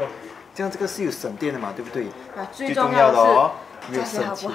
错。这样这个是有省电的嘛，对不对？啊，最最重要的哦，是有省价钱。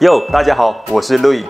哟，大家好，我是 Louis，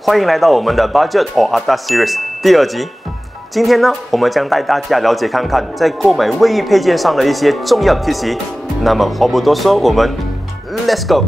欢迎来到我们的 Budget or Atas Series 第二集。今天呢，我们将带大家了解看看在购买卫浴配件上的一些重要贴息。那么话不多说，我们 Let's go。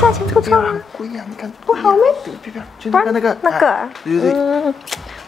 价钱不错啊，贵呀，你看不好吗？对，不要，就那个那个那个啊啊，对对对，嗯，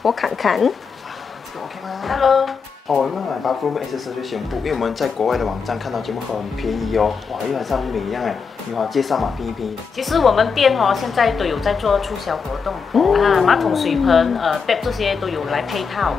我看看，这个 OK 吗 Hello，哦，我们买 bathroom accessory 全部，因为我们在国外的网站看到节目很便宜哦，哇，又好像美一样哎，你好介绍嘛，便宜便宜。其实我们店哦，现在都有在做促销活动、啊，马桶、水盆、呃这些都有来配套，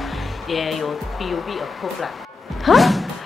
也有 PUB approve 啦。哈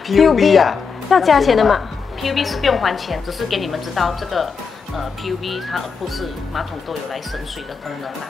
PUB 啊，要加钱的嘛？PUB 是不用还钱，只是给你们知道这个呃 PUB 它 approve 是马桶都有来省水的功能啦。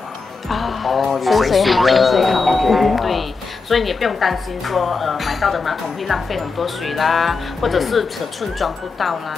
啊，哦，有省水好的省水好 OK，对，所以你也不用担心说呃买到的马桶会浪费很多水啦，或者是尺寸装不到啦。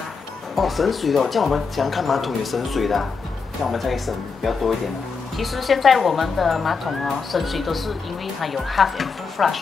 哦，省水的哦，这样我们怎样看马桶有省水的啊，这样我们才可以省比较多一点的。其实现在我们的马桶哦，省水都是因为它有 half and full flush，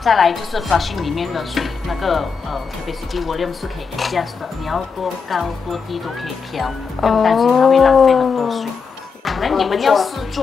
再来就是 flushing 里面的水那个呃 capacity volume 是可以 adjust 的，你要多高多低都可以调，不用担心它会浪费很多水。那你们要试做，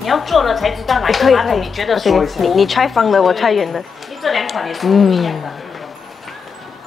你要做了才知道哪一个马桶你觉得舒服。你你 try 方的，我 try 圆的，因为这两款也是不一样的。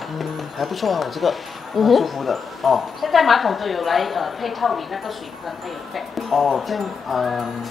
嗯，还不错啊，我这个舒服的哦。现在马桶都有来呃配套你那个水盆，它有在哦，这样嗯，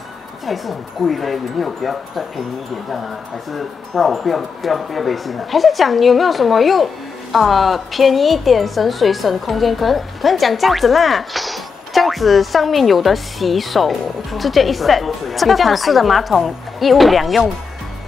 这样也是很贵嘞，有没有比较再便宜一点这样啊？还是不然我不要不要不要背心啊？还是讲你有没有什么又呃便宜一点，省水省空间？可能可能讲这样子啦，这样子上面有的洗手，直接一 set，这个款式的马桶一物两用，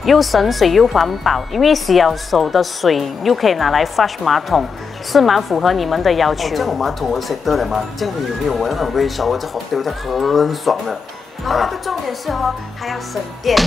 又省水又环保，因为洗了手的水又可以拿来 flush 马桶，是蛮符合你们的要哦，求这。样我马桶我 set 得了吗？这样你有没有我那种 shower 在 hotel 这样很爽的？然后那个重点是哦，还要省电，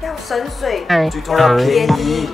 要省水，最重要便宜。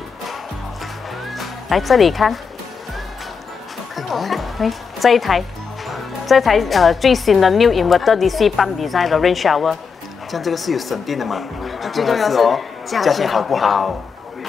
来这里看，看我看哎，这一台，这台呃最新的 New Inverter DC Pump Design 的 Rain Shower，像这个是有省电的嘛？最重要是哦，价价钱好不好？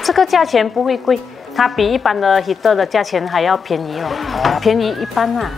这个价钱不会贵，它比一般的 heater 的价钱还要便宜哦，便宜一半啊。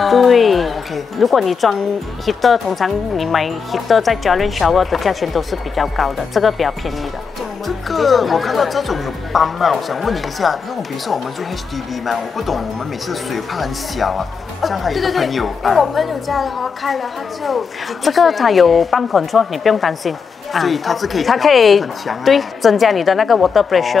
对。OK 如果你装 heater，通常你买 heater 在 j a r e n shower 的价钱都是比较高的，这个比较便宜的。这个我看到这种有斑嘛，我想问你一下，那种比如说我们住 HDB 嘛，我不懂我们每次水泡很小啊，像还有一个朋友因为我啊，朋友家的话开了，他就这个水它有半 control，你不用担心。啊所以它是可以它可以很强啊对增加你的那个 water pressure。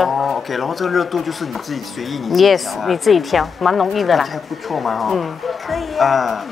哦，OK，然后这个热度就是你自己随意你自己 Yes，调啊你自己挑，蛮容易的啦。还不错嘛哈。嗯。可以啊。啊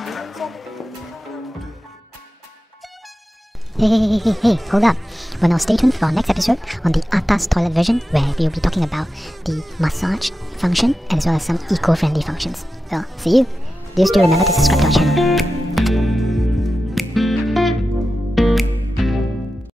，Hey, hey, hey, hey, hey, hold up. Well, now stay tuned for our next episode on the Atas toilet version, where we'll be talking about the massage function as well as some eco-friendly functions. Well, see you. Do remember to subscribe to our channel.